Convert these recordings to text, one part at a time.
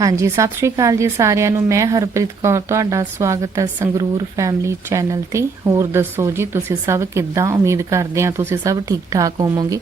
ਹਾਂਜੀ, ਸਤਿ ਸ਼੍ਰੀ ਅਕਾਲ ਜੀ ਸਾਰਿਆਂ ਨੂੰ। ਮੈਂ ਹਰਪ੍ਰੀਤ ਕੌਰ, ਤੁਹਾਡਾ ਸਵਾਗਤ ਹੈ ਸੰਗਰੂਰ ਫੈਮਿਲੀ ਚੈਨਲ ਤੇ। ਹੋਰ ਦੱਸੋ ਜੀ, ਤੁਸੀਂ ਸਭ ਕਿੱਦਾਂ? ਉਮੀਦ ਕਰਦੇ ਹਾਂ ਤੁਸੀਂ ਸਭ ਠੀਕ ਠਾਕ ਹੋਵੋਗੇ।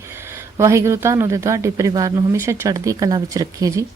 ਵਾਹਿਗੁਰੂ ਤੁਹਾਨੂੰ ਤੇ ਤੁਹਾਡੇ ਪਰਿਵਾਰ ਨੂੰ ਹਮੇਸ਼ਾ ਚੜ੍ਹਦੀ ਕਲਾ ਵਿੱਚ ਰੱਖੇ ਜੀ।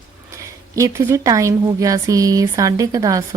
ਇੱਥੇ ਜੀ ਟਾਈਮ ਹੋ ਗਿਆ ਸੀ 10:30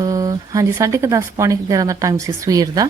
ਹਾਂਜੀ 10:30 ਪੌਣੇ 11 ਦਾ ਟਾਈਮ ਸੀ ਸਵੇਰ ਦਾ।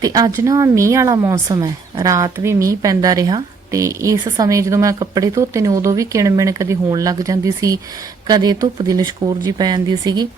ਤੇ ਅੱਜ ਨਾ ਮੀਂਹ ਵਾਲਾ ਮੌਸਮ ਹੈ। ਰਾਤ ਵੀ ਮੀਂਹ ਪੈਂਦਾ ਰਿਹਾ। ਤੇ ਇਸ ਸਮੇਂ ਜਦੋਂ ਮੈਂ ਕੱਪੜੇ ਧੋਤੇ ਨੇ, ਉਦੋਂ ਵੀ ਕਿਣਮਿਣ ਕਦੇ ਹੋਣ ਲੱਗ ਜਾਂਦੀ ਸੀ, ਕਦੇ ਧੁੱਪ ਦੀ ਲਿਸ਼ਕੋਰ ਜੀ ਪੈ ਜਾਂਦੀ ਸੀਗੀ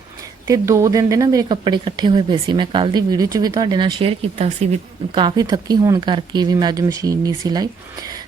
ਤੇ ਦੋ ਦਿਨ ਦੇ ਨਾ ਮੇਰੇ ਕੱਪੜੇ ਇਕੱਠੇ ਹੋਏ ਪਏ ਸੀ। ਮੈਂ ਕੱਲ ਦੀ ਵੀਡੀਓ 'ਚ ਵੀ ਤੁਹਾਡੇ ਨਾਲ ਸ਼ੇਅਰ ਕੀਤਾ ਸੀ ਵੀ ਕਾਫੀ ਥੱਕੀ ਹੋਣ ਕਰਕੇ ਵੀ ਮੈਂ ਅੱਜ ਮਸ਼ੀਨ ਨਹੀਂ ਸੀ ਲਾਈ।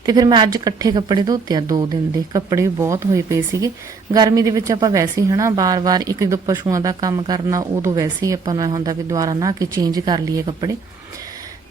ਤੇ ਫਿਰ ਮੈਂ ਅੱਜ ਇਕੱਠੇ ਕੱਪੜੇ ਧੋਤੇ ਆ ਦੋ ਦਿਨ ਦੇ। ਕੱਪੜੇ ਬਹੁਤ ਹੋਏ ਪਏ ਸੀਗੇ। ਗਰਮੀ ਦੇ ਵਿੱਚ ਆਪਾਂ ਵੈਸੇ ਹੀ ਹਨਾ ਬਾਰ-ਬਾਰ ਇੱਕ ਦੋ ਪਸ਼ੂਆਂ ਦਾ ਕੰਮ ਕਰਨਾ, ਉਦੋਂ ਵੈਸੇ ਹੀ ਆਪਾਂ ਨੂੰ ਹੁੰਦਾ ਵੀ ਦੁਬਾਰਾ ਨਾ ਕੇ ਚੇਂਜ ਕਰ ਲਈਏ ਕੱਪੜੇ।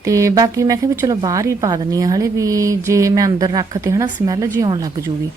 ਤੇ ਬਾਕੀ ਮੈਂ ਕਿਹਾ ਵੀ ਚਲੋ ਬਾਹਰ ਹੀ ਪਾ ਦਨੀ ਆ ਹਲੇ ਵੀ ਜੇ ਮੈਂ ਅੰਦਰ ਰੱਖ ਰੱਖਤੇ ਹਨਾ ਸਮੈਲ ਜੀ ਆਉਣ ਲੱਗ ਜੂਗੀ।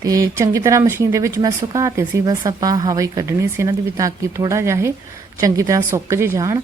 ਤੇ ਚੰਗੀ ਤਰ੍ਹਾਂ ਮਸ਼ੀਨ ਦੇ ਵਿੱਚ ਮੈਂ ਸੁਕਾਤੇ ਸੀ, ਬਸ ਆਪਾਂ ਹਵਾ ਹੀ ਕੱਢਣੀ ਸੀ ਇਹਨਾਂ ਦੀ ਵੀ ਤਾਂ ਕਿ ਥੋੜਾ ਜਿਹਾ ਇਹ ਚੰਗੀ ਤਰ੍ਹਾਂ ਸੁੱਕ ਜੇ ਜਾਣ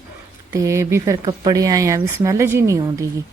ਤੇ ਵੀ ਫਿਰ ਕੱਪੜੇ ਆਏ ਆ ਵੀ ਸਮੈਲ ਜੀ ਨਹੀਂ ਆਉਂਦੀਗੀ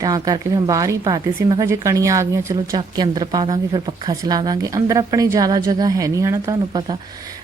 ਤਾਂ ਕਰਕੇ ਮੈਂ ਬਾਹਰ ਹੀ ਪਾਤੀ ਸੀ, ਮੈਂ ਕਿਹਾ ਜੇ ਕਣੀਆਂ ਆ ਗਈਆਂ ਚਲੋ ਚੱਕ ਕੇ ਅੰਦਰ ਪਾ ਦਾਂਗੇ, ਫਿਰ ਪੱਖਾ ਚਲਾ ਦਾਂਗੇ। ਅੰਦਰ ਆਪਣੀ ਜ਼ਿਆਦਾ ਜਗ੍ਹਾ ਹੈ ਨਹੀਂ ਹਨਾ ਤੁਹਾਨੂੰ ਪਤਾ।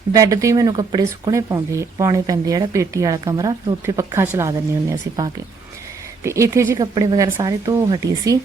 ਬੈੱਡ ਤੇ ਹੀ ਮੈਨੂੰ ਕੱਪੜੇ ਸੁੱਕਣੇ ਪਾਉਂਦੇ, ਪਾਉਣੇ ਪੈਂਦੇ ਜਿਹੜਾ ਪੇਟੀ ਵਾਲਾ ਕਮਰਾ, ਫਿਰ ਉੱਥੇ ਪੱਖਾ ਚਲਾ ਦਿੰਨੇ ਹੁੰਨੇ ਅਸੀਂ ਪਾ ਕੇ। ਤੇ ਇੱਥੇ ਜੀ ਕੱਪੜੇ ਵਗੈਰਾ ਸਾਰੇ ਧੋ ਹਟੀ ਸੀ।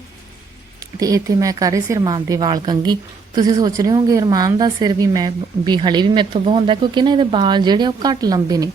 ਤੇ ਇੱਥੇ ਮੈਂ ਕਰ ਰਹੀ ਸੀ ਰਮਾਨ ਦੇ ਵਾਲ ਕੰਗੀ ਤੁਸੀਂ ਸੋਚ ਰਹੇ ਹੋਗੇ ਰਮਾਨ ਦਾ ਸਿਰ ਵੀ ਮੈਂ ਵੀ ਹਲੇ ਵੀ ਮੈਥੋਂ ਬਹੁੰਦਾ ਕਿਉਂਕਿ ਨਾ ਇਹਦੇ ਵਾਲ ਜਿਹੜੇ ਆ ਉਹ ਘੱਟ ਲੰਬੇ ਨੇ।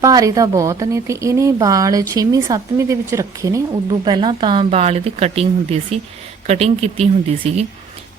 ਭਾਰੀ ਤਾਂ ਬਹੁਤ ਨੇ ਤੇ ਇਹਨੇ ਵਾਲ 6ਵੀਂ 7ਵੀਂ ਦੇ ਵਿੱਚ ਰੱਖੇ ਨੇ। ਉਦੋਂ ਪਹਿਲਾਂ ਤਾਂ ਵਾਲ ਇਹਦੀ ਕਟਿੰਗ ਹੁੰਦੀ ਸੀ ਕਟਿੰਗ ਕੀਤੀ ਹੁੰਦੀ ਸੀਗੀ।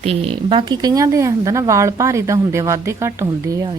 ਤੇ ਬਾਕੀ ਕਈਆਂ ਦੇ ਐਂ ਹੁੰਦਾ ਨਾ ਵਾਲ ਭਾਰੀ ਤਾਂ ਹੁੰਦੇ ਵਾਧੇ ਘੱਟ ਹੁੰਦੇ ਆ।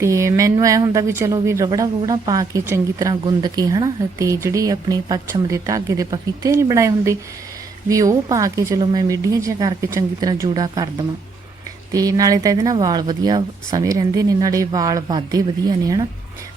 ਤੇ ਮੈਨੂੰ ਐ ਹੁੰਦਾ ਵੀ ਚਲੋ ਵੀ ਰਬੜਾ ਰੁਬੜਾ ਪਾ ਕੇ ਚੰਗੀ ਤਰ੍ਹਾਂ ਗੁੰਦ ਕੇ ਹਨਾ, ਤੇ ਜਿਹੜੀ ਆਪਣੇ ਪੱਛਮ ਦੇ ਧਾਗੇ ਦੇ ਪਫੀਤੇ ਨਹੀਂ ਬਣਾਏ ਹੁੰਦੇ, ਵੀ ਉਹ ਪਾ ਕੇ ਚਲੋ ਮੈਂ ਮਿੱਡੀਆਂ ਜਿਹਾ ਕਰਕੇ ਚੰਗੀ ਤਰ੍ਹਾਂ ਜੋੜਾ ਕਰ ਦਵਾਂ। ਤੇ ਨਾਲੇ ਤਾਂ ਇਹਦੇ ਨਾਲ ਵਾਲ ਵਧੀਆ ਸਮੇਂ ਰਹਿੰਦੇ ਨੇ, ਨਾਲੇ ਵਾਲ ਵਾਧੇ ਵਧੀਆ ਨੇ ਹਨਾ।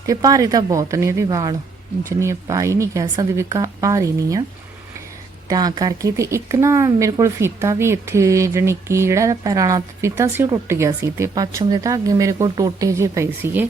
ਤੇ ਭਾਰੇ ਤਾਂ ਬਹੁਤ ਨੇ ਇਹਦੇ ਵਾਲ, ਜਿੰਨੀ ਆਪਾਂ ਇਹ ਨਹੀਂ ਕਹਿ ਸਕਦੇ ਵੀ ਘਾ- ਭਾਰੀ ਨਹੀਂ ਆ। ਤਾਂ ਕਰਕੇ ਤੇ ਇੱਕ ਨਾ ਮੇਰੇ ਕੋਲ ਫੀਤਾ ਵੀ ਇੱਥੇ ਜਾਣੀ ਕਿ ਜਿਹੜਾ ਇਹਦਾ ਪੈਰਾਂ ਵਾਲਾ ਫੀਤਾ ਸੀ ਉਹ ਟੁੱਟ ਗਿਆ ਸੀ ਤੇ ਪੱਛਮ ਦੇ ਧਾਗੇ ਮੇਰੇ ਕੋਲ ਟੋਟੇ ਜੇ ਪਏ ਸੀਗੇ,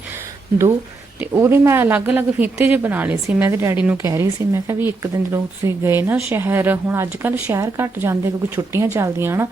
ਦੋ, ਤੇ ਉਹਦੇ ਮੈਂ ਅਲੱਗ-ਅਲੱਗ ਫੀਤੇ ਜੇ ਬਣਾ ਲਏ ਸੀ। ਮੈਂ ਤੇ ਡੈਡੀ ਨੂੰ ਕਹਿ ਰਹੀ ਸੀ, ਮੈਂ ਕਿਹਾ ਵੀ ਇੱਕ ਦਿਨ ਜਦੋਂ ਤੁਸੀਂ ਗਏ ਨਾ ਸ਼ਹਿਰ, ਹੁਣ ਅੱਜ ਕੱਲ ਸ਼ਹਿਰ ਘੱਟ ਜਾਂਦੇ ਕਿਉਂਕਿ ਛੁੱਟੀਆਂ ਚੱਲਦੀਆਂ ਨਾ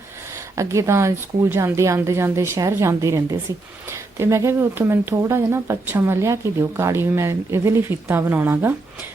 ਅੱਗੇ ਤਾਂ ਸਕੂਲ ਜਾਂਦੇ, ਆਉਂਦੇ, ਜਾਂਦੇ, ਸ਼ਹਿਰ ਜਾਂਦੇ ਰਹਿੰਦੇ ਸੀ। ਤੇ ਮੈਂ ਕਿਹਾ ਵੀ ਉੱਥੋਂ ਮੈਨੂੰ ਥੋੜਾ ਜਿਹਾ ਨਾ ਪੱਛਮ ਲਿਆ ਕੇ ਦਿਓ, ਕਾਲੀ ਵੀ ਮੈਂ ਇਹਦੇ ਲਈ ਫੀਤਾ ਬਣਾਉਣਾਗਾ।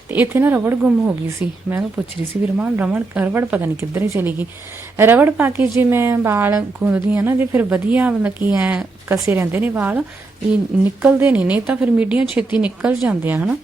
ਤੇ ਇੱਥੇ ਨਾ ਰਵੜ ਗੁੰਮ ਹੋ ਗਈ ਸੀ। ਮੈਂ ਉਹਨੂੰ ਪੁੱਛ ਰਹੀ ਸੀ ਵੀ ਰਮਾਨ ਰਮਣ ਰਵੜ ਪਤਾ ਨਹੀਂ ਕਿੱਧਰ ਹੀ ਚਲੀ ਗਈ? ਰਬੜ ਪਾ ਕੇ ਜੇ ਮੈਂ ਵਾਲ ਗੁੰਦਦੀ ਆ ਨਾ ਤੇ ਫਿਰ ਵਧੀਆ ਮਤਲਬ ਕਿ ਐ ਕਸੇ ਰਹਿੰਦੇ ਨੇ ਵਾਲ, ਵੀ ਨਿਕਲਦੇ ਨਹੀਂ ਨਹੀਂ ਤਾਂ ਫਿਰ ਮੀਡੀਆਂ ਛੇਤੀ ਨਿਕਲ ਜਾਂਦੇ ਆ, ਹਨਾ?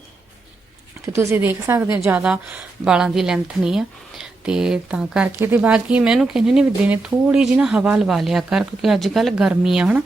ਤੇ ਤੁਸੀਂ ਦੇਖ ਸਕਦੇ ਹੋ ਜ਼ਿਆਦਾ ਵਾਲਾਂ ਦੀ ਲੈਂਥ ਨਹੀਂ ਆ ਤੇ ਤਾਂ ਕਰਕੇ ਤੇ ਬਾਕੀ ਮੈਨੂੰ ਕਹਿੰਦੇ ਨੇ ਵੀ ਦਿਨੇ ਥੋੜੀ ਜਿਹੀ ਨਾ ਹਵਾ ਲਵਾ ਲਿਆ ਕਰ, ਕਿਉਂਕਿ ਅੱਜ ਕੱਲ ਗਰਮੀ ਆ ਹਨਾ।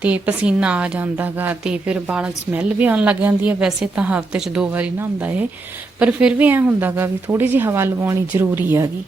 ਤੇ ਪਸੀਨਾ ਆ ਜਾਂਦਾਗਾ ਤੇ ਫਿਰ ਵਾਲਾਂ 'ਚ ਸਮੈਲ ਵੀ ਆਉਣ ਲੱਗ ਜਾਂਦੀ ਹੈ ਵੈਸੇ ਤਾਂ ਹਫ਼ਤੇ 'ਚ ਦੋ ਵਾਰੀ ਨਾ ਹੁੰਦਾ ਇਹ, ਪਰ ਫਿਰ ਵੀ ਐ ਹੁੰਦਾਗਾ ਵੀ ਥੋੜੀ ਜਿਹੀ ਹਵਾ ਲਵਾਉਣੀ ਜ਼ਰੂਰੀ ਹੈਗੀ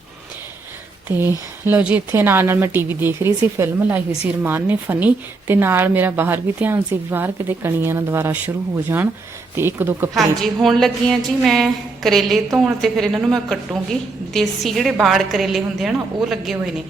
ਤੇ ਲਓ ਜੀ, ਇੱਥੇ ਨਾਲ ਨਾਲ ਮੈਂ ਟੀਵੀ ਦੇਖ ਰਹੀ ਸੀ ਫਿਲਮ ਲਾਈ ਹੋਈ ਸੀ, ਰਮਾਨ ਨੇ ਫਨੀ ਤੇ ਨਾਲ ਮੇਰਾ ਬਾਹਰ ਵੀ ਧਿਆਨ ਸੀ ਬਾਹਰ ਕਿਤੇ ਕਣੀਆਂ ਨਾ ਦੁਬਾਰਾ ਸ਼ੁਰੂ ਹੋ ਜਾਣ ਤੇ ਇੱਕ ਦੋ ਕੱਪੜੇ। ਹਾਂਜੀ, ਹੁਣ ਲੱਗੀ ਆ ਜੀ ਮੈਂ ਕਰੇਲੇ ਧੋਣ ਤੇ ਫਿਰ ਇਹਨਾਂ ਨੂੰ ਮੈਂ ਕੱਟੂੰਗੀ। ਦੇਸੀ ਜਿਹੜੇ ਬਾੜ ਕਰੇਲੇ ਹੁੰਦੇ ਆ ਨਾ, ਉਹ ਲੱਗੇ ਹੋਏ ਨੇ।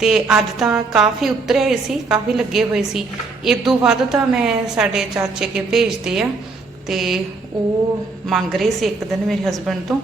ਤੇ ਅੱਜ ਤਾਂ ਕਾਫੀ ਉਤਰੇ ਸੀ, ਕਾਫੀ ਲੱਗੇ ਹੋਏ ਸੀ। ਇਦੋਂ ਵੱਧ ਤਾਂ ਮੈਂ ਸਾਡੇ ਚਾਚੇ ਕੇ ਭੇਜਦੇ ਆ ਤੇ ਉਹ ਮੰਗ ਰਹੇ ਸੀ ਇੱਕ ਦਿਨ ਮੇਰੇ ਹਸਬੰਡ ਤੋਂ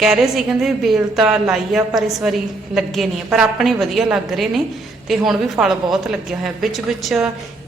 ਕਹਿ ਰਹੇ ਸੀ, ਕਹਿੰਦੇ ਬੇਲ ਤਾਂ ਲਾਈ ਆ, ਪਰ ਇਸ ਵਾਰੀ ਲੱਗੇ ਨਹੀਂ ਪਰ ਆਪਣੇ ਵਧੀਆ ਲੱਗ ਰਹੇ ਨੇ ਤੇ ਹੁਣ ਵੀ ਫਲ ਬਹੁਤ ਲੱਗਿਆ ਹੋਇਆ। ਵਿੱਚ ਵਿੱਚ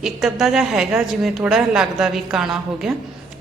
ਇੱਕ ਅੱਧਾ ਜਿਹਾ ਹੈਗਾ, ਜਿਵੇਂ ਥੋੜਾ ਲੱਗਦਾ ਵੀ ਕਾਣਾ ਹੋ ਗਿਆ,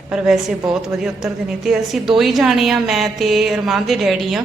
ਪਰ ਵੈਸੇ ਬਹੁਤ ਵਧੀਆ ਉਤਰਦੇ ਨੇ। ਤੇ ਅਸੀਂ ਦੋ ਹੀ ਜਾਣੇ ਆ, ਮੈਂ ਤੇ ਅਰਮਾਨ ਦੇ ਡੈਡੀ ਆ।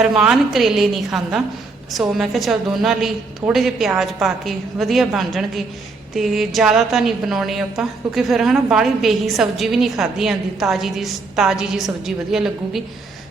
ਅਰਮਾਨ ਕਰੇਲੇ ਨਹੀਂ ਖਾਂਦਾ, ਸੋ ਮੈਂ ਕਿਹਾ ਚਲ ਦੋਨਾਂ ਲਈ ਥੋੜੇ ਜਿਹੇ ਪਿਆਜ਼ ਪਾ ਕੇ ਵਧੀਆ ਬਣ ਜਾਣਗੇ। ਤੇ ਜ਼ਿਆਦਾ ਤਾਂ ਨਹੀਂ ਬਣਾਉਣੇ ਆਪਾਂ, ਕਿਉਂਕਿ ਫਿਰ ਹਨਾ ਬਾਹਲੀ ਬੇਹੀ ਸਬਜ਼ੀ ਵੀ ਨਹੀਂ ਖਾਧੀ ਜਾਂਦੀ, ਤਾਜੀ ਦੀ ਤਾਜੀ ਜੀ ਸਬਜ਼ੀ ਵਧੀਆ ਲੱਗੂਗੀ।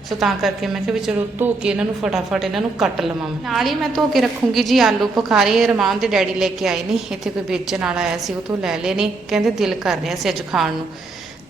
ਸੋ ਤਾਂ ਕਰਕੇ ਮੈਂ ਕਿਹਾ ਵੀ ਚਲੋ ਧੋ ਕੇ ਇਹਨਾਂ ਨੂੰ ਫਟਾਫਟ ਇਹਨਾਂ ਨੂੰ ਕੱਟ ਲਵਾਂ ਨਾਲ ਹੀ ਮੈਂ ਧੋ ਕੇ ਰੱਖੂੰਗੀ ਜੀ ਆਲੂ ਬੁਖਾਰੇ ਰਮਾਨ ਦੇ ਡੈਡੀ ਲੈ ਕੇ ਆਏ ਨੇ। ਇੱਥੇ ਕੋਈ ਵੇਚਣ ਵਾਲਾ ਆਇਆ ਸੀ, ਉਹ ਤੋਂ ਲੈ ਲਏ ਨੇ। ਕਹਿੰਦੇ ਦਿਲ ਕਰ ਰਿਹਾ ਸੀ ਅੱਜ ਖਾਣ ਨੂੰ।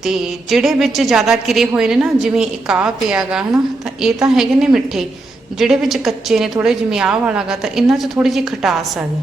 ਤੇ ਜਿਹੜੇ ਵਿੱਚ ਜ਼ਿਆਦਾ ਕਿਰੇ ਹੋਏ ਨੇ ਨਾ, ਜਿਵੇਂ ਇੱਕ ਆਹ ਪਿਆਗਾ ਹਨਾ, ਤਾਂ ਇਹ ਤਾਂ ਹੈਗੇ ਨੇ ਮਿੱਠੇ। ਜਿਹੜੇ ਵਿੱਚ ਕੱਚੇ ਨੇ ਥੋੜੇ ਜਿਵੇਂ ਆਹ ਵਾਲਾਗਾ ਤਾਂ ਇਹਨਾਂ 'ਚ ਥੋੜੀ ਜਿਹੀ ਖਟਾਸ ਆ ਗਈ।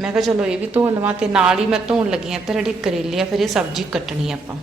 ਮੈਂ ਕਿਹਾ ਚਲੋ ਇਹ ਵੀ ਧੋ ਲਵਾਂ ਤੇ ਨਾਲ ਹੀ ਮੈਂ ਧੋਣ ਲੱਗੀ ਆ ਤੇ ਜਿਹੜੇ ਕਰੇਲੇ ਆ, ਫਿਰ ਇਹ ਸਬਜ਼ੀ ਕੱਟਣੀ ਆਪਾਂ।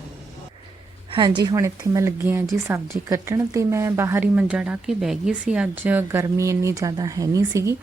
ਹਾਂਜੀ, ਹੁਣ ਇੱਥੇ ਮੈਂ ਲੱਗੀ ਹਾਂ ਜੀ ਸਬਜ਼ੀ ਕੱਟਣ ਤੇ ਮੈਂ ਬਾਹਰ ਹੀ ਮੰਜਾ ਢਾ ਕੇ ਬਹਿ ਗਈ ਸੀ। ਅੱਜ ਗਰਮੀ ਇੰਨੀ ਜ਼ਿਆਦਾ ਹੈ ਨਹੀਂ ਸੀਗੀ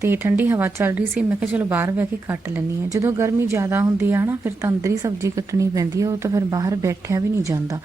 ਤੇ ਠੰਡੀ ਹਵਾ ਚੱਲ ਰਹੀ ਸੀ। ਮੈਂ ਕਿਹਾ ਚਲੋ ਬਾਹਰ ਬਹਿ ਕੇ ਕੱਟ ਲੈਣੀ ਆ ਜਦੋਂ ਗਰਮੀ ਜ਼ਿਆਦਾ ਹੁੰਦੀ ਆ ਹਨਾ ਫਿਰ ਤਾਂ ਅੰਦਰ ਹੀ ਸਬਜ਼ੀ ਕੱਟਣੀ ਪੈਂਦੀ ਆ, ਉਹ ਤਾਂ ਫਿਰ ਬਾਹਰ ਬੈਠਿਆ ਵੀ ਨਹੀਂ ਜਾਂਦਾ।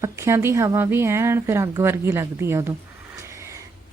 ਪੱਖਿਆਂ ਦੀ ਹਵਾ ਵੀ ਐਨ ਫਿਰ ਅੱਗ ਵਰਗੀ ਲੱਗਦੀ ਆ ਉਦੋਂ।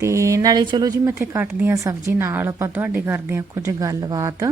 ਤੇ ਨਾਲੇ ਚਲੋ ਜੀ ਮੈਂ ਇੱਥੇ ਕੱਟਦੀ ਆ ਸਬਜ਼ੀ, ਨਾਲ ਆਪਾਂ ਤੁਹਾਡੇ ਕਰਦੇ ਆ ਕੁਝ ਗੱਲਬਾਤ।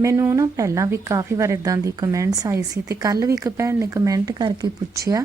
ਮੈਨੂੰ ਨਾ ਪਹਿਲਾਂ ਵੀ ਕਾਫੀ ਵਾਰ ਇਦਾਂ ਦੀ ਕਮੈਂਟਸ ਆਈ ਸੀ ਤੇ ਕੱਲ ਵੀ ਇੱਕ ਭੈਣ ਨੇ ਕਮੈਂਟ ਕਰਕੇ ਪੁੱਛਿਆ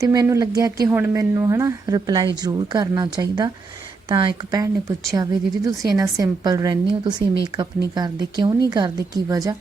ਤੇ ਮੈਨੂੰ ਲੱਗਿਆ ਕਿ ਹੁਣ ਮੈਨੂੰ ਹਨਾ ਰਿਪਲਾਈ ਜ਼ਰੂਰ ਕਰਨਾ ਚਾਹੀਦਾ। ਤਾਂ ਇੱਕ ਭੈਣ ਨੇ ਪੁੱਛਿਆ, ਵੀ ਦੀਦੀ ਤੁਸੀਂ ਇਹਨਾਂ ਸਿੰਪਲ ਰਹਿੰਦੇ ਹੋ, ਤੁਸੀਂ ਮੇਕਅਪ ਨਹੀਂ ਕਰਦੇ, ਕਿਉਂ ਨਹੀਂ ਕਰਦੇ, ਕੀ ਵਜ੍ਹਾ?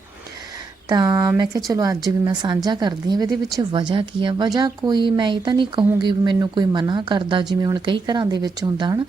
ਤਾਂ ਮੈਂ ਕਿਹਾ, ਚਲੋ ਅੱਜ ਵੀ ਮੈਂ ਸਾਂਝਾ ਕਰਦੀ ਹਾਂ, ਵੀ ਇਹਦੇ ਵਿੱਚ ਵਜ੍ਹਾ ਕੀ ਆ? ਵਜ੍ਹਾ ਕੋਈ ਮੈਂ ਇਹ ਤਾਂ ਨਹੀਂ ਕਹੂੰਗੀ ਵੀ ਮੈਨੂੰ ਕੋਈ ਮਨਾ ਕਰਦਾ, ਜਿਵੇਂ ਹੁਣ ਕਈ ਘਰਾਂ ਦੇ ਵਿੱਚ ਹੁੰਦਾ ਹਨ,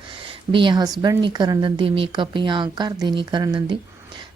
ਵੀ ਇਹ ਹਸਬੰਡ ਨਹੀਂ ਕਰਨ ਦਿੰਦੇ ਮੇਕਅਪ ਜਾਂ ਘਰ ਦੇ ਨਹੀਂ ਕਰਨ ਦਿੰਦੇ।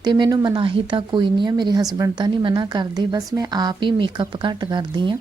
ਤੇ ਮੈਨੂੰ ਮਨਾਹੀ ਤਾਂ ਕੋਈ ਨਹੀਂ ਆ, ਮੇਰੇ ਹਸਬੰਡ ਤਾਂ ਨਹੀਂ ਮਨਾ ਕਰਦੇ, ਬਸ ਮੈਂ ਆਪ ਹੀ ਮੇਕਅਪ ਘੱਟ ਕਰਦੀ ਆ।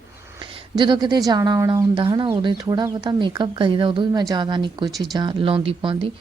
ਜਦੋਂ ਕਿਤੇ ਜਾਣਾ ਆਉਣਾ ਹੁੰਦਾ ਹਨਾ, ਉਦੋਂ ਹੀ ਥੋੜਾ ਬਹੁਤਾ ਮੇਕਅਪ ਕਰੀਦਾ, ਉਦੋਂ ਵੀ ਮੈਂ ਜ਼ਿਆਦਾ ਨਹੀਂ ਕੋਈ ਚੀਜ਼ਾਂ ਲਾਉਂਦੀ ਪਾਉਂਦੀ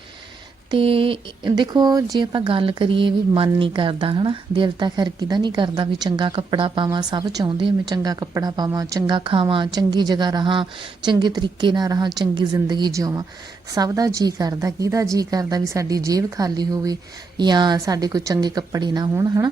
ਤੇ ਦੇਖੋ, ਜੇ ਆਪਾਂ ਗੱਲ ਕਰੀਏ ਵੀ ਮਨ ਨਹੀਂ ਕਰਦਾ, ਹਨਾ, ਦਿਲ ਤਾਂ ਖੈਰ ਕਿਦਾ ਨਹੀਂ ਕਰਦਾ ਵੀ ਚੰਗਾ ਕੱਪੜਾ ਪਾਵਾਂ, ਸਭ ਚਾਹੁੰਦੇ ਆ ਮੈਂ ਚੰਗਾ ਕੱਪੜਾ ਪਾਵਾਂ, ਚੰਗਾ ਖਾਵਾਂ, ਚੰਗੀ ਜਗ੍ਹਾ ਰਹਾਂ, ਚੰਗੇ ਤਰੀਕੇ ਨਾਲ ਰਹਾਂ, ਚੰਗੀ ਜ਼ਿੰਦਗੀ ਜਿਉਵਾਂ। ਸਭ ਦਾ ਜੀ ਕਰਦਾ, ਕਿਹਦਾ ਜੀ ਕਰਦਾ ਵੀ ਸਾਡੀ ਜੇਬ ਖਾਲੀ ਹੋਵੇ ਜਾਂ ਸਾਡੇ ਕੋਈ ਚੰਗੇ ਕੱਪੜੇ ਨਾ ਹੋਣ, ਹਨਾ?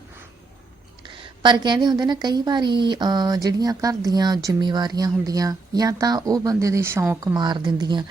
ਪਰ ਕਹਿੰਦੇ ਹੁੰਦੇ ਨਾ, ਕਈ ਵਾਰੀ ਜਿਹੜੀਆਂ ਘਰ ਦੀਆਂ ਜ਼ਿੰਮੇਵਾਰੀਆਂ ਹੁੰਦੀਆਂ ਜਾਂ ਤਾਂ ਉਹ ਬੰਦੇ ਦੇ ਸ਼ੌਂਕ ਮਾਰ ਦਿੰਦੀਆਂ।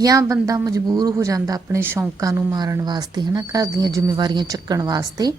ਜਾਂ ਬੰਦਾ ਮਜਬੂਰ ਹੋ ਜਾਂਦਾ ਆਪਣੇ ਸ਼ੌਂਕਾਂ ਨੂੰ ਮਾਰਨ ਵਾਸਤੇ, ਹਨਾ, ਘਰ ਦੀਆਂ ਜ਼ਿੰਮੇਵਾਰੀਆਂ ਚੱਕਣ ਵਾਸਤੇ।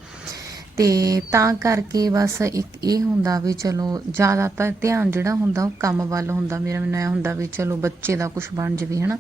ਤੇ ਤਾਂ ਕਰਕੇ ਬਸ ਇੱਕ ਇਹ ਹੁੰਦਾ ਵੀ ਚਲੋ ਜ਼ਿਆਦਾ ਤਾਂ ਧਿਆਨ ਜਿਹੜਾ ਹੁੰਦਾ ਉਹ ਕੰਮ ਵੱਲ ਹੁੰਦਾ। ਮੇਰਾ ਮੈਨੂੰ ਇਹ ਹੁੰਦਾ ਵੀ ਚਲੋ ਬੱਚੇ ਦਾ ਕੁਝ ਬਣ ਜਵੇ, ਹਨਾ।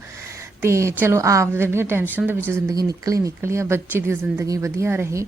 ਤੇ ਚਲੋ ਆਪ ਦੀ ਜਿਹੜੀਆਂ ਟੈਨਸ਼ਨ ਦੇ ਵਿੱਚ ਜ਼ਿੰਦਗੀ ਨਿਕਲੀ ਨਿਕਲੀ ਆ, ਬੱਚੇ ਦੀ ਜ਼ਿੰਦਗੀ ਵਧੀਆ ਰਹੇ।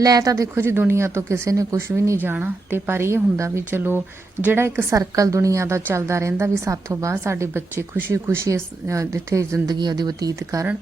ਲੈ ਤਾਂ ਦੇਖੋ ਜੀ ਦੁਨੀਆ ਤੋਂ ਕਿਸੇ ਨੇ ਕੁਝ ਵੀ ਨਹੀਂ ਜਾਣਾ ਤੇ ਪਰ ਇਹ ਹੁੰਦਾ ਵੀ ਚਲੋ ਜਿਹੜਾ ਇੱਕ ਸਰਕਲ ਦੁਨੀਆ ਦਾ ਚੱਲਦਾ ਰਹਿੰਦਾ ਵੀ ਸਾਥੋਂ ਬਾਅਦ ਸਾਡੇ ਬੱਚੇ ਖੁਸ਼ੀ-ਖੁਸ਼ੀ ਇਸ, ਇੱਥੇ ਜ਼ਿੰਦਗੀ ਦੀ ਬਤੀਤ ਕਰਨ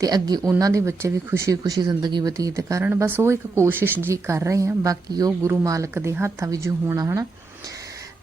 ਤੇ ਅੱਗੇ ਉਹਨਾਂ ਦੇ ਬੱਚੇ ਵੀ ਖੁਸ਼ੀ-ਖੁਸ਼ੀ ਜ਼ਿੰਦਗੀ ਬਤੀਤ ਕਰਨ। ਬਸ ਉਹ ਇੱਕ ਕੋਸ਼ਿਸ਼ ਜੀ ਕਰ ਰਹੇ ਆ ਬਾਕੀ ਉਹ ਗੁਰੂ ਮਾਲਕ ਦੇ ਹੱਥਾਂ ਵਿੱਚ ਹੋਣਾ ਹਨਾ?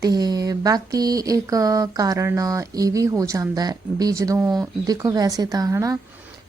ਤੇ ਬਾਕੀ ਇੱਕ ਕਾਰਨ ਇਹ ਵੀ ਹੋ ਜਾਂਦਾ ਵੀ ਜਦੋਂ ਦੇਖੋ ਵੈਸੇ ਤਾਂ ਹਨਾ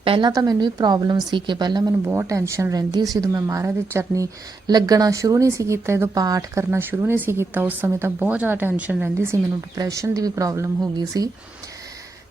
ਪਹਿਲਾਂ ਤਾਂ ਮੈਨੂੰ ਇਹ ਪ੍ਰੋਬਲਮ ਸੀ ਕਿ ਪਹਿਲਾਂ ਮੈਨੂੰ ਬਹੁਤ ਟੈਨਸ਼ਨ ਰਹਿੰਦੀ ਸੀ, ਜਦੋਂ ਮੈਂ ਮਹਾਰਾਜ ਦੇ ਚਰਨੀ ਲੱਗਣਾ ਸ਼ੁਰੂ ਨਹੀਂ ਸੀ ਕੀਤਾ, ਜਦੋਂ ਪਾਠ ਕਰਨਾ ਸ਼ੁਰੂ ਨਹੀਂ ਸੀ ਕੀਤਾ, ਉਸ ਸਮੇਂ ਤਾਂ ਬਹੁਤ ਜ਼ਿਆਦਾ ਟੈਨਸ਼ਨ ਰਹਿੰਦੀ ਸੀ, ਮੈਨੂੰ ਡਿਪਰੈਸ਼ਨ ਦੀ ਵੀ ਪ੍ਰੋਬਲਮ ਹੋ ਗਈ ਸੀ।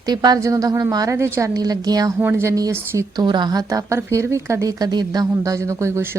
ਤੇ ਪਰ ਜਦੋਂ ਦਾ ਹੁਣ ਮਹਾਰਾਜ ਦੇ ਚਰਨੀ ਲੱਗੇ ਆ ਹੁਣ ਜਨੀ ਇਸ ਚੀਜ਼ ਤੋਂ ਰਾਹਤ ਆ, ਪਰ ਫਿਰ ਵੀ ਕਦੇ ਕਦੇ ਇਦਾਂ ਹੁੰਦਾ ਜਦੋਂ ਕੋਈ ਕੁਛ,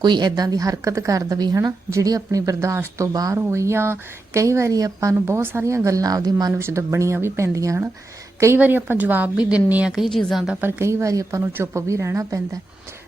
ਕੋਈ ਇਦਾਂ ਦੀ ਹਰਕਤ ਕਰ ਦਵੇ, ਹਨਾ, ਜਿਹੜੀ ਆਪਣੀ ਬਰਦਾਸ਼ਤ ਤੋਂ ਬਾਹਰ ਹੋਈ ਜਾਂ ਕਈ ਵਾਰੀ ਆਪਾਂ ਨੂੰ ਬਹੁਤ ਸਾਰੀਆਂ ਗੱਲਾਂ ਆਪਦੇ ਮਨ ਵਿੱਚ ਦੱਬਣੀਆਂ ਵੀ ਪੈਂਦੀਆਂ, ਹਨਾ ਕਈ ਵਾਰੀ ਆਪਾਂ ਜਵਾਬ ਵੀ ਦਿੰਨੇ ਆ ਕਈ ਚੀਜ਼ਾਂ ਦਾ, ਪਰ ਕਈ ਵਾਰੀ ਆਪਾਂ ਨੂੰ ਚੁੱਪ ਵੀ ਰਹਿਣਾ ਪੈਂਦਾ ਹੈ।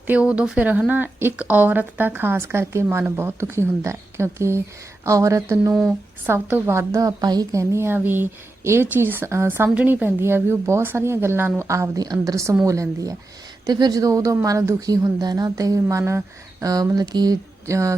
ਤੇ ਉਦੋਂ ਫਿਰ, ਹਨਾ, ਇੱਕ ਔਰਤ ਦਾ ਖਾਸ ਕਰਕੇ ਮਨ ਬਹੁਤ ਦੁਖੀ ਹੁੰਦਾ ਹੈ ਕਿਉਂਕਿ ਔਰਤ ਨੂੰ ਸਭ ਤੋਂ ਵੱਧ ਆਪਾਂ ਇਹ ਕਹਿੰਦੇ ਆ ਵੀ ਇਹ ਚੀਜ਼ ਸ- ਸਮਝਣੀ ਪੈਂਦੀ ਆ ਵੀ ਉਹ ਬਹੁਤ ਸਾਰੀਆਂ ਗੱਲਾਂ ਨੂੰ ਆਪਦੇ ਅੰਦਰ ਸਮੋ ਲੈਂਦੀ ਹੈ। ਤੇ ਫਿਰ ਜਦੋਂ ਉਦੋਂ ਮਨ ਦੁਖੀ ਹੁੰਦਾ ਹੈ ਨਾ, ਤੇ ਮਨ ਮਤਲਬ ਕਿ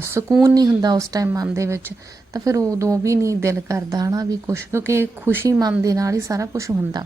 ਸਕੂਨ ਨਹੀਂ ਹੁੰਦਾ ਉਸ ਟਾਈਮ ਮਨ ਦੇ ਵਿੱਚ, ਤਾਂ ਫਿਰ ਉਦੋਂ ਵੀ ਨਹੀਂ ਦਿਲ ਕਰਦਾ ਹਨਾ ਵੀ ਕੁਛ, ਕਿਉਂਕਿ ਖੁਸ਼ੀ ਮਨ ਦੇ ਨਾਲ ਹੀ ਸਾਰਾ ਕੁਝ ਹੁੰਦਾ।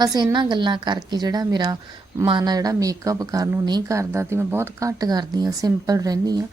ਬਸ ਇਹਨਾਂ ਗੱਲਾਂ ਕਰਕੇ ਜਿਹੜਾ ਮੇਰਾ ਮਨ ਆ, ਜਿਹੜਾ ਮੇਕਅਪ ਕਰਨ ਨੂੰ ਨਹੀਂ ਕਰਦਾ, ਤੇ ਮੈਂ ਬਹੁਤ ਘੱਟ ਕਰਦੀ ਆ ਸਿੰਪਲ ਰਹਿੰਦੀ ਆ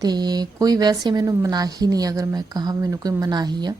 ਤੇ ਕੋਈ ਵੈਸੇ ਮੈਨੂੰ ਮਨਾਹੀ ਨਹੀਂ, ਅਗਰ ਮੈਂ ਕਹਾਂ ਵੀ ਮੈਨੂੰ ਕੋਈ ਮਨਾਹੀ ਆ।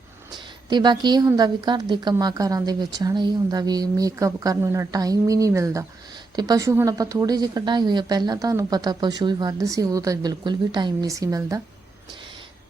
ਤੇ ਬਾਕੀ ਇਹ ਹੁੰਦਾ ਵੀ ਘਰ ਦੇ ਕੰਮਾਂ ਕਾਰਾਂ ਦੇ ਵਿੱਚ ਹਨਾ, ਇਹ ਹੁੰਦਾ ਵੀ ਮੇਕਅਪ ਕਰਨ ਨੂੰ ਇੰਨਾ ਟਾਈਮ ਹੀ ਨਹੀਂ ਮਿਲਦਾ। ਤੇ ਪਸ਼ੂ ਹੁਣ ਆਪਾਂ ਥੋੜੇ ਜਿਹੇ ਕਢਾਈ ਹੋਈ ਆ, ਪਹਿਲਾਂ ਤੁਹਾਨੂੰ ਪਤਾ ਪਸ਼ੂ ਵੀ ਵੱਧ ਸੀ, ਉਦੋਂ ਤਾਂ ਬਿਲਕੁਲ ਵੀ ਟਾਈਮ ਨਹੀਂ ਸੀ ਮਿਲਦਾ।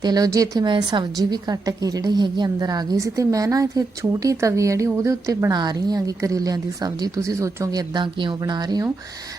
ਤੇ ਲੋ ਜੀ, ਇੱਥੇ ਮੈਂ ਸਬਜ਼ੀ ਵੀ ਕੱਟ ਕੇ ਜਿਹੜੀ ਹੈਗੀ ਅੰਦਰ ਆ ਗਈ ਸੀ ਤੇ ਮੈਂ ਨਾ ਇੱਥੇ ਛੋਟੀ ਤਵੀ ਜਿਹੜੀ, ਉਹਦੇ ਉੱਤੇ ਬਣਾ ਰਹੀ ਹਾਂਗੀ ਕਰੇਲਿਆਂ ਦੀ ਸਬਜ਼ੀ। ਤੁਸੀਂ ਸੋਚੋਗੇ ਇਦਾਂ ਕਿਉਂ ਬਣਾ ਰਹੇ ਹੋ?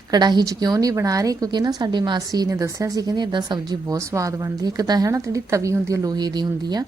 ਕੜਾਹੀ 'ਚ ਕਿਉਂ ਨਹੀਂ ਬਣਾ ਰਹੇ? ਕਿਉਂਕਿ ਨਾ ਸਾਡੇ ਮਾਸੀ ਨੇ ਦੱਸਿਆ ਸੀ, ਕਹਿੰਦੇ ਇਦਾਂ ਸਬਜ਼ੀ ਬਹੁਤ ਸਵਾਦ ਬਣਦੀ ਹੈ। ਇੱਕ ਤਾਂ ਹੈ ਨਾ, ਜਿਹੜੀ ਤਵੀ ਹੁੰਦੀ ਹੈ, ਲੋਹੇ ਦੀ ਹੁੰਦੀ ਆ।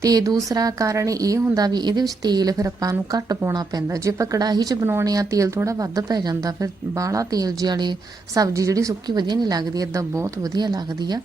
ਤੇ ਦੂਸਰਾ ਕਾਰਨ ਇਹ ਹੁੰਦਾ ਵੀ ਇਹਦੇ ਵਿੱਚ ਤੇਲ ਫਿਰ ਆਪਾਂ ਨੂੰ ਘੱਟ ਪਾਉਣਾ ਪੈਂਦਾ। ਜੇ ਆਪਾਂ ਕੜਾਹੀ 'ਚ ਬਣਾਉਣੇ ਆ ਤੇਲ ਥੋੜਾ ਵੱਧ ਪੈ ਜਾਂਦਾ ਫਿਰ ਬਾਹਲਾ ਤੇਲ ਜਿਹੀ ਵਾਲੀ ਸਬਜ਼ੀ ਜਿਹੜੀ ਸੁੱਕੀ ਵਧੀਆ ਨਹੀਂ ਲੱਗਦੀ ਇਦਾਂ ਬਹੁਤ ਵਧੀਆ ਲੱਗਦੀ ਆ।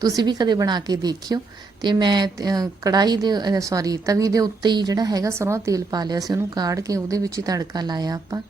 ਤੁਸੀਂ ਵੀ ਕਦੇ ਬਣਾ ਕੇ ਦੇਖਿਓ। ਤੇ ਮੈਂ ਅਹ, ਕੜਾਹੀ ਦੇ ਸੌਰੀ ਤਵੀ ਦੇ ਉੱਤੇ ਹੀ ਜਿਹੜਾ ਹੈਗਾ ਸਰੋਂ ਤੇਲ ਪਾ ਲਿਆ ਸੀ ਉਹਨੂੰ ਕਾੜ ਕੇ ਉਹਦੇ ਵਿੱਚ ਹੀ ਤੜਕਾ ਲਾਇਆ ਆਪਾਂ।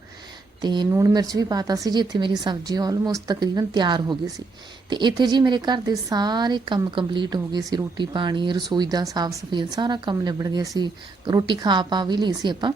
ਤੇ ਨੂਣ ਮਿਰਚ ਵੀ ਪਾਤਾ ਸੀ ਜੀ, ਇੱਥੇ ਮੇਰੀ ਸਬਜ਼ੀ ਆਲਮੋਸਟ ਤਕਰੀਬਨ ਤਿਆਰ ਹੋ ਗਈ ਸੀ। ਤੇ ਇੱਥੇ ਜੀ ਮੇਰੇ ਘਰ ਦੇ ਸਾਰੇ ਕੰਮ ਕੰਪਲੀਟ ਹੋ ਗਏ ਸੀ, ਰੋਟੀ ਪਾਣੀ, ਰਸੋਈ ਦਾ ਸਾਫ਼ ਸਫ਼ਾਈ, ਸਾਰਾ ਕੰਮ ਨਿਬੜ ਗਿਆ ਸੀ। ਰੋਟੀ ਖਾ ਪਾ ਵੀ ਲਈ ਸੀ ਆਪਾਂ।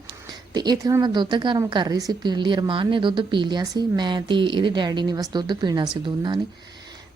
ਤੇ ਇੱਥੇ ਹੁਣ ਮੈਂ ਦੁੱਧ ਗਰਮ ਕਰ ਰਹੀ ਸੀ, ਪੀਣ ਲਈ। ਅਰਮਾਨ ਨੇ ਦੁੱਧ ਪੀ ਲਿਆ ਸੀ। ਮੈਂ ਤੇ ਇਹਦੇ ਡੈਡੀ ਨੇ ਬਸ ਦੁੱਧ ਪੀਣਾ ਸੀ, ਦੋਨਾਂ ਨੇ।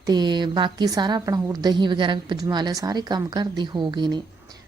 ਤੇ ਬਾਕੀ ਸਾਰਾ ਆਪਣਾ ਹੋਰ ਦਹੀਂ ਵਗੈਰਾ ਵੀ ਪਜਮਾ ਲਿਆ, ਸਾਰੇ ਕੰਮ ਘਰ ਦੇ ਹੋ ਗਏ ਨੇ।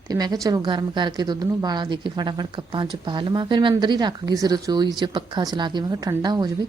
ਤੇ ਮੈਂ ਕਿਹਾ ਚਲੋ ਗਰਮ ਕਰਕੇ ਦੁੱਧ ਨੂੰ ਬਾਲਾ ਦੇ ਕੇ ਫਟਾਫਟ ਕੱਪਾਂ 'ਚ ਪਾ ਲਵਾਂ। ਫਿਰ ਮੈਂ ਅੰਦਰ ਹੀ ਰੱਖ ਗਈ ਸੀ ਰਸੋਈ 'ਚ, ਪੱਖਾ ਚਲਾ ਕੇ। ਮੈਂ ਕਿਹਾ ਠੰਡਾ ਹੋ ਜਾਵੇ,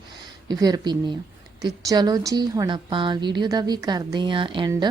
ਵੀ ਫਿਰ ਪੀਨੇ ਆ ਤੇ ਚਲੋ ਜੀ, ਹੁਣ ਆਪਾਂ ਵੀਡੀਓ ਦਾ ਵੀ ਕਰਦੇ ਆ ਐਂਡ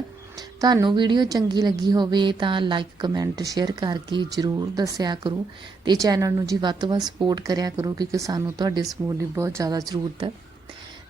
ਤੁਹਾਨੂੰ ਵੀਡੀਓ ਚੰਗੀ ਲੱਗੀ ਹੋਵੇ ਤਾਂ ਲਾਈਕ ਕਮੈਂਟ ਸ਼ੇਅਰ ਕਰਕੇ ਜਰੂਰ ਦੱਸਿਆ ਕਰੋ। ਤੇ ਚੈਨਲ ਨੂੰ ਜੀ ਵੱਧ ਤੋਂ ਵੱਧ ਸਪੋਰਟ ਕਰਿਆ ਕਰੋ, ਕਿਉਂਕਿ ਸਾਨੂੰ ਤੁਹਾਡੇ ਸਪੋਰਟ ਦੀ ਬਹੁਤ ਜ਼ਿਆਦਾ ਜ਼ਰੂਰਤ ਹੈ।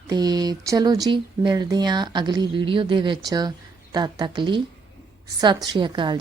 ਤੇ ਚਲੋ ਜੀ, ਮਿਲਦੇ ਆ ਅਗਲੀ ਵੀਡੀਓ ਦੇ ਵਿੱਚ। ਤਦ ਤੱਕ ਲਈ ਸਤਿ ਸ਼੍ਰੀ ਅਕਾਲ